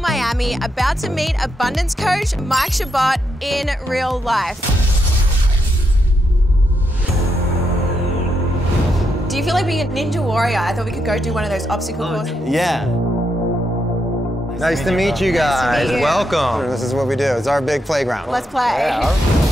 Miami, about to meet abundance coach Mike Chabot in real life. Do you feel like being a ninja warrior? I thought we could go do one of those obstacle oh, courses. Yeah. Nice to meet you guys. meet you. Welcome. This is what we do. It's our big playground. Let's play. Yeah.